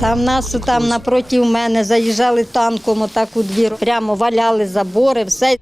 Там нас там напроти мене заїжджали танком отак у двір, прямо валяли забори, все.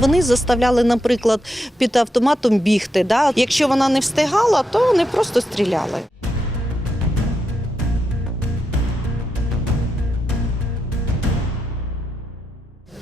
Вони заставляли, наприклад, під автоматом бігти. Да? Якщо вона не встигала, то вони просто стріляли.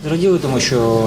Зраділи тому, що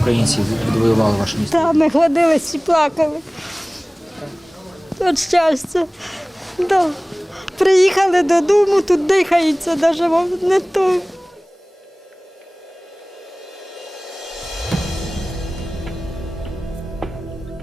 українці відвоювали ваше місто. Та ми ходили всі плакали. От щастя. Да. Приїхали додому, тут дихається, навіть не то.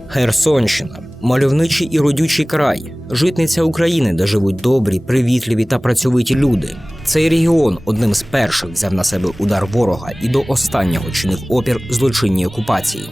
Херсонщина мальовничий і родючий край, житниця України, де живуть добрі, привітливі та працьовиті люди. Цей регіон одним з перших взяв на себе удар ворога і до останнього чинив опір злочинній окупації.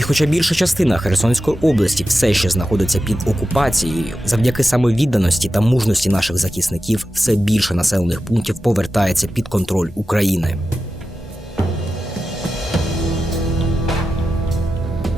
І хоча більша частина Херсонської області все ще знаходиться під окупацією, завдяки самовідданості та мужності наших захисників, все більше населених пунктів повертається під контроль України.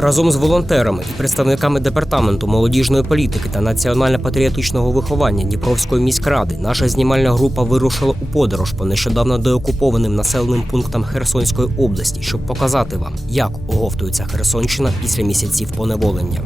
Разом з волонтерами і представниками департаменту молодіжної політики та національно-патріотичного виховання Дніпровської міськради наша знімальна група вирушила у подорож по нещодавно деокупованим населеним пунктам Херсонської області, щоб показати вам, як оговтується Херсонщина після місяців поневолення.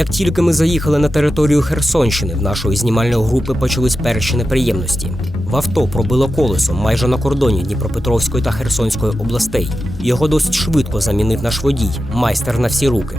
Як тільки ми заїхали на територію Херсонщини, в нашої знімальної групи почались перші неприємності. В авто пробило колесо майже на кордоні Дніпропетровської та Херсонської областей. Його досить швидко замінив наш водій, майстер на всі руки.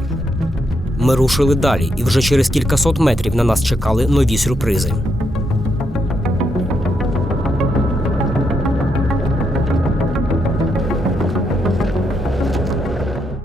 Ми рушили далі, і вже через кількасот метрів на нас чекали нові сюрпризи.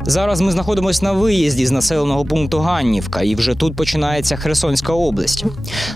Зараз ми знаходимося на виїзді з населеного пункту Ганнівка, і вже тут починається Херсонська область.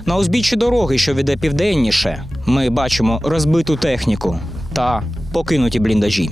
На узбіччі дороги, що веде південніше, ми бачимо розбиту техніку та покинуті бліндажі.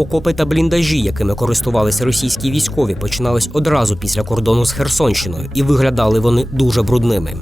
Окопи та бліндажі, якими користувалися російські військові, починались одразу після кордону з Херсонщиною, і виглядали вони дуже брудними.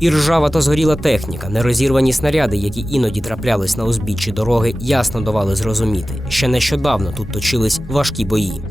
І ржава та згоріла техніка, нерозірвані снаряди, які іноді траплялись на узбіччі дороги, ясно давали зрозуміти, що нещодавно тут точились важкі бої.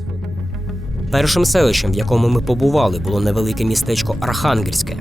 Першим селищем, в якому ми побували, було невелике містечко Архангельське.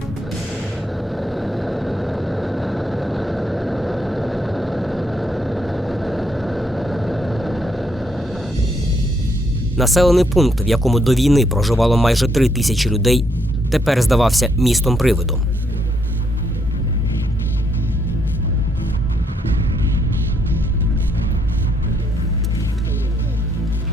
Населений пункт, в якому до війни проживало майже три тисячі людей, тепер здавався містом привидом.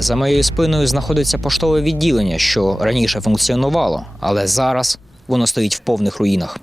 За моєю спиною знаходиться поштове відділення, що раніше функціонувало, але зараз воно стоїть в повних руїнах.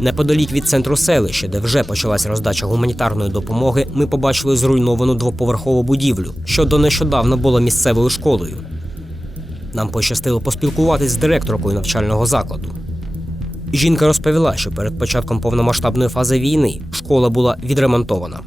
Неподалік від центру селища, де вже почалась роздача гуманітарної допомоги, ми побачили зруйновану двоповерхову будівлю, що до нещодавно була місцевою школою. Нам пощастило поспілкуватись з директоркою навчального закладу. Жінка розповіла, що перед початком повномасштабної фази війни школа була відремонтована.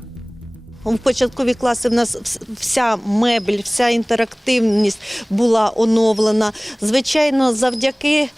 В початкові класи в нас вся мебель, вся інтерактивність була оновлена. Звичайно, завдяки е,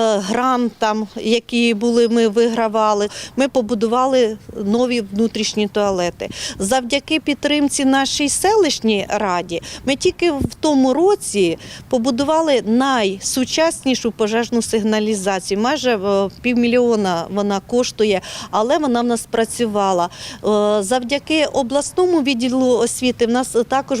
грантам, які були, ми вигравали, ми побудували нові внутрішні туалети. Завдяки підтримці нашій селищній раді, ми тільки в тому році побудували найсучаснішу пожежну сигналізацію. Майже е, півмільйона вона коштує, але вона в нас працювала. Е, Завдяки обласному відділу освіти в нас також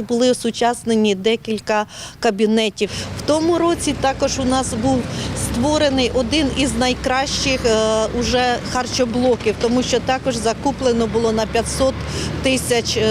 були осучаснені декілька кабінетів. В тому році також у нас був створений один із найкращих е, уже харчоблоків, тому що також закуплено було на 500 тисяч е,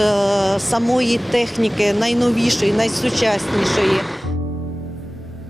самої техніки, найновішої, найсучаснішої.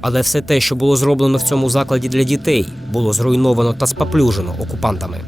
Але все те, що було зроблено в цьому закладі для дітей, було зруйновано та спаплюжено окупантами.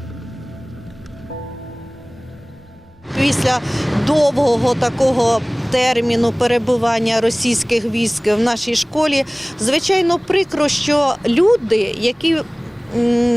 Після довгого такого терміну перебування російських військ в нашій школі, звичайно, прикро, що люди, які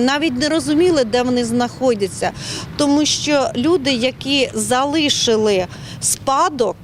навіть не розуміли, де вони знаходяться, тому що люди, які залишили спадок.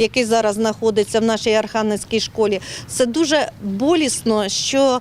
Який зараз знаходиться в нашій архангельській школі, це дуже болісно, що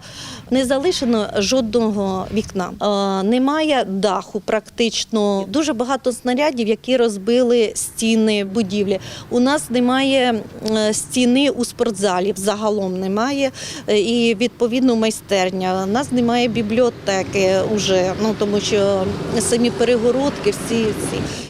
не залишено жодного вікна. Е, немає даху практично. Дуже багато снарядів, які розбили стіни будівлі. У нас немає стіни у спортзалі, загалом немає. Е, І відповідно майстерня. У нас немає бібліотеки уже, ну тому що самі перегородки, всі всі.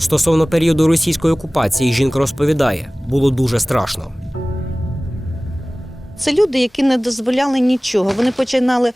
Стосовно періоду російської окупації, жінка розповідає, було дуже страшно. Це люди, які не дозволяли нічого. Вони починали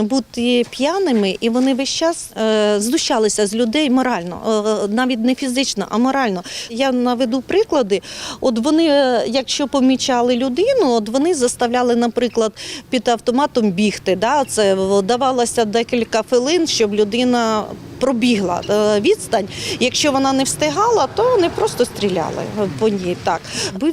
бути п'яними, і вони весь час е, знущалися з людей морально, е, навіть не фізично, а морально. Я наведу приклади. От вони, е, якщо помічали людину, от вони заставляли, наприклад, під автоматом бігти. Да? Це давалося декілька хвилин, щоб людина пробігла е, відстань. Якщо вона не встигала, то вони просто стріляли по ній. Так був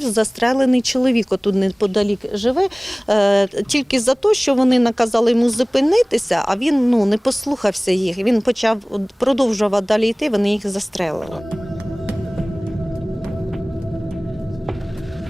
застрелений чоловік, отут неподалік живе, е, тільки за те, що вони наказали йому зупинитися, а він ну не послухався їх. Він почав продовжував далі йти. Вони їх застрелили.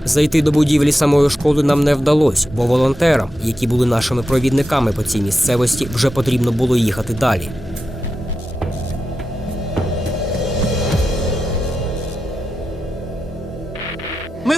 Зайти до будівлі самої школи нам не вдалося, бо волонтерам, які були нашими провідниками по цій місцевості, вже потрібно було їхати далі.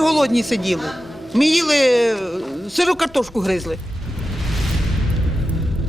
Голодні сиділи. Ми їли сиру картошку гризли.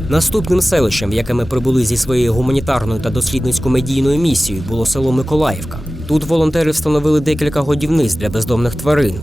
Наступним селищем, яке ми прибули зі своєю гуманітарною та дослідницько-медійною місією, було село Миколаївка. Тут волонтери встановили декілька годівниць для бездомних тварин.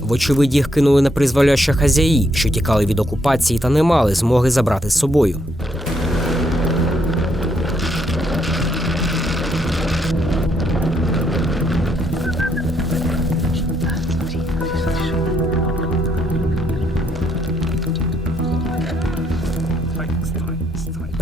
Вочевидь, їх кинули на призволяще хазяї, що тікали від окупації та не мали змоги забрати з собою.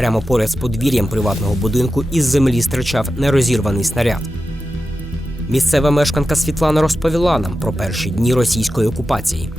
Прямо поряд з подвір'ям приватного будинку із землі стирчав нерозірваний снаряд. Місцева мешканка Світлана розповіла нам про перші дні російської окупації.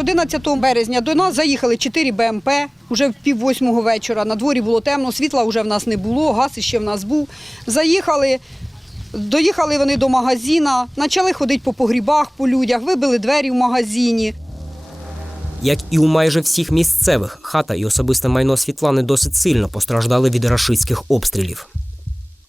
11 березня до нас заїхали 4 БМП, вже в пів восьмого вечора. На дворі було темно, світла вже в нас не було, газ ще в нас був. Заїхали, доїхали вони до магазина, почали ходити по погрібах, по людях, вибили двері в магазині. Як і у майже всіх місцевих, хата і особисте майно Світлани досить сильно постраждали від рашистських обстрілів.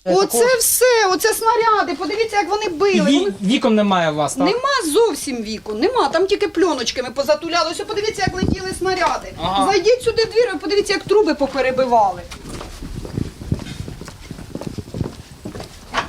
Оце все, оце снаряди. Подивіться, як вони били. Вони- вікон немає у вас, Нема зовсім віку, нема. Там тільки пленочками позатуляли. Ось подивіться, як летіли снаряди. Зайдіть сюди в двір, подивіться, як труби поперебивали.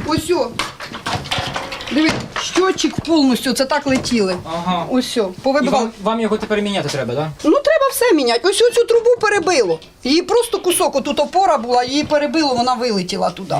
Ось. о. Дивіться, щотчик повністю це так летіли. Ага. Ось, о, повибивали. вам його тепер міняти треба, так? Ну треба все міняти. Ось цю трубу перебило. Її просто кусок, отут опора була, її перебило, вона вилетіла туди.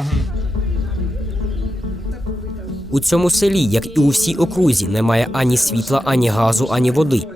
У цьому селі, як і у всій окрузі, немає ані світла, ані газу, ані води.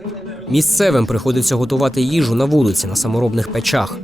Місцевим приходиться готувати їжу на вулиці на саморобних печах.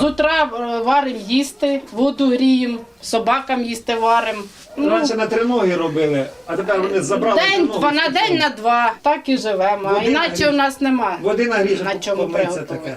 З утра е, варимо їсти, воду гріємо, собакам їсти варимо. Ну, Раніше на триноги робили, а тепер вони забрали день, триноги. два, на день на два, так і живемо. А Води іначе нагрі- у нас нема Води нагріже, на чому помиться приготувати. таке.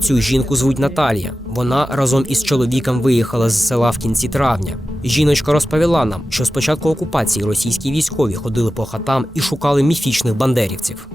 Цю жінку звуть Наталія. Вона разом із чоловіком виїхала з села в кінці травня. Жіночка розповіла нам, що з початку окупації російські військові ходили по хатам і шукали міфічних бандерівців.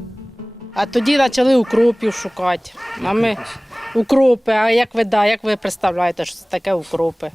А тоді почали укропів шукати. А ми укропи, а як ви да, як ви представляєте, що це таке укропи?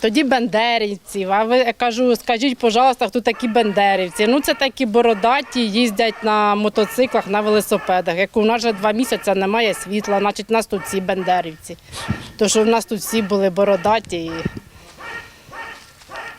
Тоді бендерівців. А ви кажу, скажіть, пожалуйста, хто такі бендерівці? Ну це такі бородаті, їздять на мотоциклах, на велосипедах. Як у нас вже два місяці немає світла, значить у нас тут всі бендерівці. То що в нас тут всі були бородаті.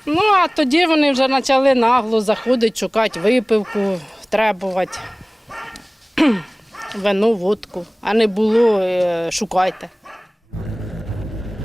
Ну а тоді вони вже почали нагло заходити, шукати випивку, требувати вино, водку. А не було, е, шукайте.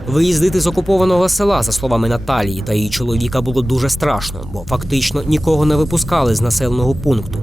Виїздити з окупованого села, за словами Наталії та її чоловіка, було дуже страшно, бо фактично нікого не випускали з населеного пункту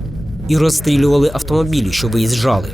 і розстрілювали автомобілі, що виїжджали.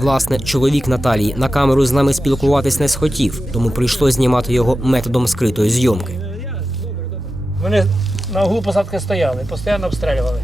Власне, чоловік Наталії на камеру з нами спілкуватись не схотів, тому прийшлось знімати його методом скритої зйомки. Вони на углу посадки стояли, постійно обстрілювали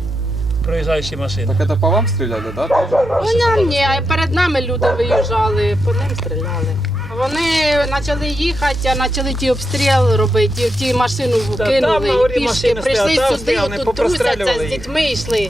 проїжджаючі машини. Так это по вам стреляли, да? Ну, нам ні, а перед нами люди виїжджали, по ним стріляли. Вони почали їхати, а почали ті обстріл робити, ті, ті машину кинули пішки. Прийшли сюди, отут трусяться, з дітьми йшли.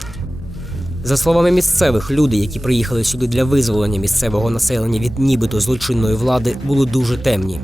За словами місцевих, люди, які приїхали сюди для визволення місцевого населення від нібито злочинної влади, були дуже темні.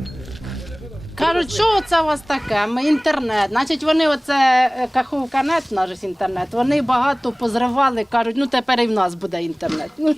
Кажуть, що це у вас таке? Ми інтернет. Значить, вони оце е, Каховканет, наш інтернет, вони багато позривали, кажуть, ну тепер і в нас буде інтернет. Ну,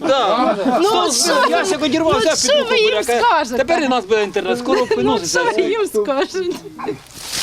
ну що, Я ще ну, що ви їм скажете? Тепер і нас буде інтернет, скоро Ну, що ви їм скажете?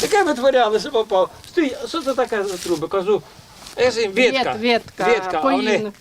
Таке витворяли, що попав. Стій, що це таке за труби? Кажу, я ж їм ветка. Вет- ветка, Ветка, а вони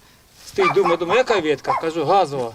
стоїть, думаю, думаю, яка ветка? Кажу, газова.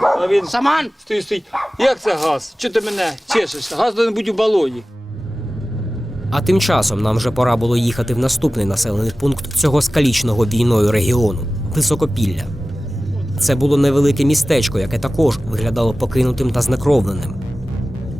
А він Шаман, стоїть, стоїть. Як це газ? Чого ти мене чешеш? Газ повинен бути у балоні. А тим часом нам вже пора було їхати в наступний населений пункт цього скалічного війною регіону Високопілля. Це було невелике містечко, яке також виглядало покинутим та знекровленим.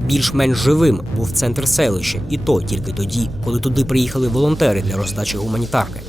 Більш-менш живим був центр селища, і то тільки тоді, коли туди приїхали волонтери для роздачі гуманітарки.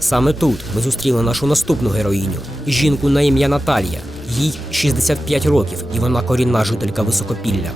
Саме тут ми зустріли нашу наступну героїню жінку на ім'я Наталія. Їй 65 років, і вона корінна жителька Високопілля.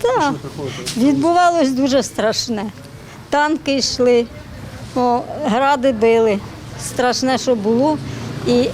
Так, відбувалось дуже страшне. Танки йшли, о, гради били. Страшне, що було. І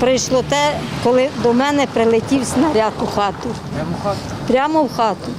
прийшло те, коли до мене прилетів снаряд у хату. Прямо в хату? Прямо в хату.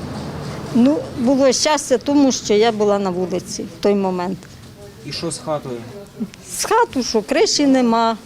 Ну, було щастя, тому що я була на вулиці в той момент. І що з хатою? З хату, що криші нема,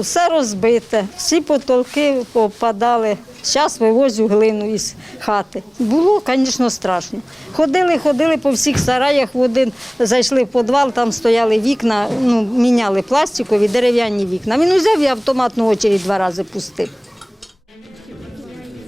все розбите, всі потолки попадали. Зараз вивозю глину із хати. Було, звісно, страшно. Ходили, ходили по всіх сараях, в один зайшли в підвал, там стояли вікна, ну, міняли пластикові, дерев'яні вікна. Він узяв і автоматну очередь два рази пустив.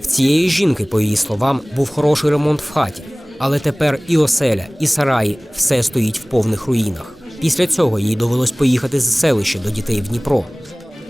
В цієї жінки, по її словам, був хороший ремонт в хаті. Але тепер і оселя, і сараї все стоїть в повних руїнах. Після цього їй довелось поїхати з селища до дітей в Дніпро.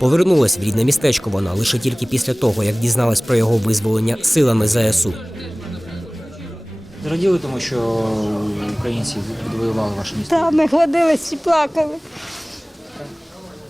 Повернулась в рідне містечко вона лише тільки після того, як дізналась про його визволення силами ЗСУ. Зраділи тому, що українці відвоювали ваше місто? Та ми ходили всі плакали.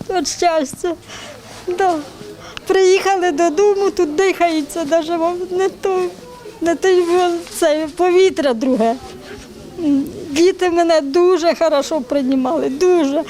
От щастя. Да. Приїхали додому, тут дихається, навіть не то, не те, це повітря друге. Діти мене дуже хорошо приймали, дуже.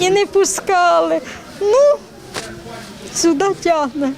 І не пускали. Ну, сюди тягне.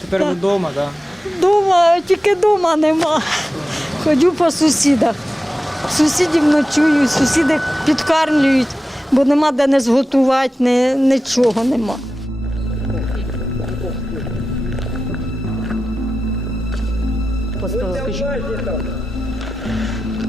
Тепер ви вдома, так? Дома, тільки дома нема. Ходю по сусідах. Сусідів ночую, сусіди підкармлюють, бо нема де не зготувати, не, нічого нема.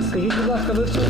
Скажіть, будь ласка, ви в цьому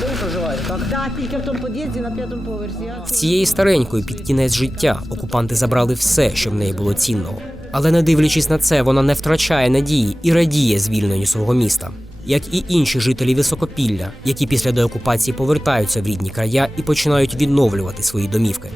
домі проживаєте, так? Так, тільки в тому під'їзді на п'ятому поверсі. В цієї старенької під кінець життя окупанти забрали все, що в неї було цінного. Але не дивлячись на це, вона не втрачає надії і радіє звільненню свого міста, як і інші жителі Високопілля, які після деокупації повертаються в рідні края і починають відновлювати свої домівки.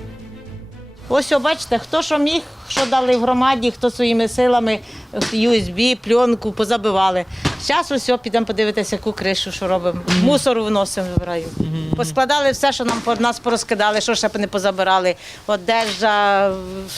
Ось, бачите, хто що міг, що дали в громаді, хто своїми силами USB, пленку позабивали. Зараз ось підемо подивитися, яку кришу, що робимо. Мусор виносимо в раю. Поскладали все, що нам нас порозкидали, що ще б не позабирали. Одежа,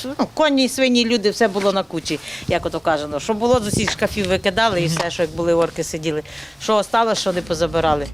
ну, коні, свині, люди, все було на кучі, як ото кажено. Що було, з усіх шкафів викидали і все, що як були орки сиділи. Що осталось, що не позабирали.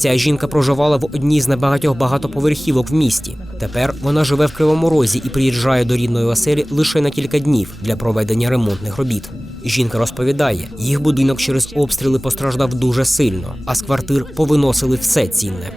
Ця жінка проживала в одній з небагатьох багатоповерхівок в місті. Тепер вона живе в Кривому Розі і приїжджає до рідної оселі лише на кілька днів для проведення ремонтних робіт. Жінка розповідає, їх будинок через обстріли постраждав дуже сильно, а з квартир повиносили все цінне.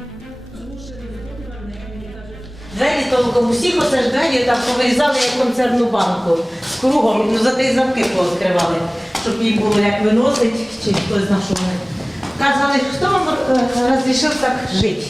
Двері толком усіх оце ж двері так повирізали як концерну банку. З кругом, ну за те замки пооткривали, щоб їй було як виносить, чи хтось вони. Казали, хто вам е, розрішив так жити,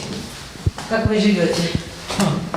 як ви живете.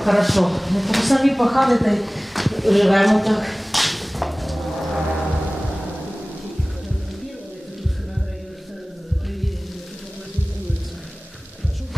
Хорошо. Ми так самі пахали та й живемо так.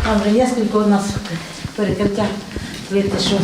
Там вже нескільки у нас перекриття видите, що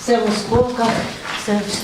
все в осколках, все, все.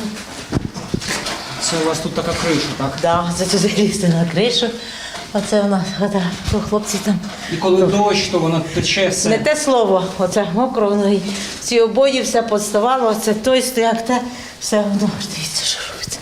Це у вас тут така криша, так? Да, це залізти на кришу. Оце у нас ота, то хлопці там. І коли дощ, то воно тече все. Не те слово, оце мокро, воно і ці обої все подставало, оце той стояк, те, все воно дивіться, що робиться.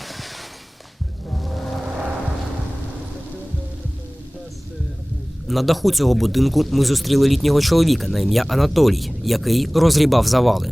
На даху цього будинку ми зустріли літнього чоловіка на ім'я Анатолій, який розрібав завали.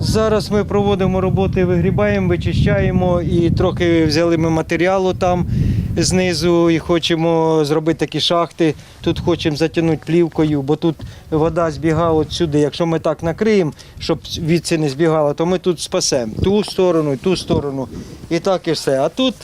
Зараз ми проводимо роботи, вигрібаємо, вичищаємо і трохи взяли ми матеріалу там знизу і хочемо зробити такі шахти. Тут хочемо затягнути плівкою, бо тут вода збігала от сюди. Якщо ми так накриємо, щоб відси не збігала, то ми тут спасемо ту сторону і ту сторону. І так і все. А тут,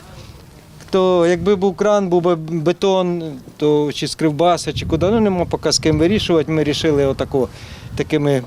то якби був кран, був би бетон, то чи з кривбаса, чи куди, ну нема поки з ким вирішувати. Ми вирішили отако такими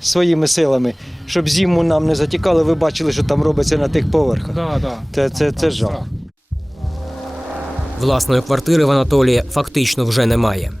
своїми силами, щоб зиму нам не затікали. Ви бачили, що там робиться на тих поверхах. Да, да. Це, це, це жах. Власної квартири в Анатолія фактично вже немає.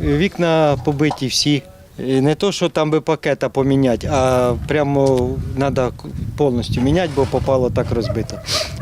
Вікна побиті всі. І не то, що там би пакета поміняти, а прямо треба повністю міняти, бо попало так розбито.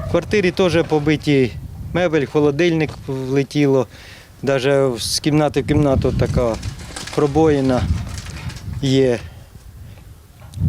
В квартирі теж побиті мебель, холодильник влетіло. Навіть з кімнати в кімнату така пробоїна є.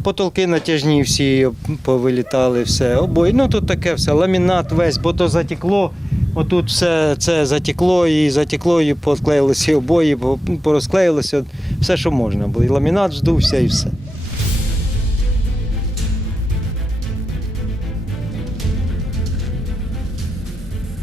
Потолки натяжні всі повилітали, все. Обої. Ну тут таке все, ламінат весь, бо то затекло. Отут все це затекло і затекло, і посклеїлися і обої, по- порозклеїлося, все, що можна було. І ламінат здувся і все.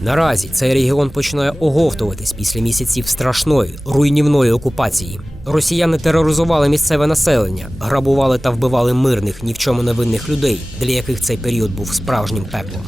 Наразі цей регіон починає оговтуватись після місяців страшної руйнівної окупації. Росіяни тероризували місцеве населення, грабували та вбивали мирних ні в чому не винних людей, для яких цей період був справжнім пеклом.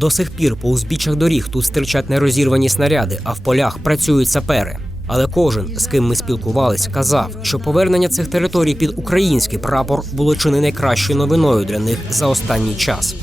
До сих пір по узбіччях доріг тут стирчать нерозірвані снаряди, а в полях працюють сапери. Але кожен, з ким ми спілкувались, казав, що повернення цих територій під український прапор було чи не найкращою новиною для них за останній час.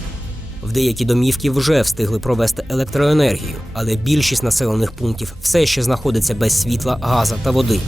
В деякі домівки вже встигли провести електроенергію, але більшість населених пунктів все ще знаходиться без світла, газа та води.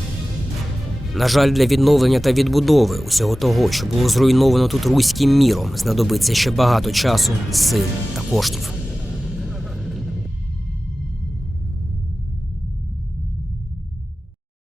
На жаль, для відновлення та відбудови усього того, що було зруйновано тут руським міром, знадобиться ще багато часу, сил та коштів.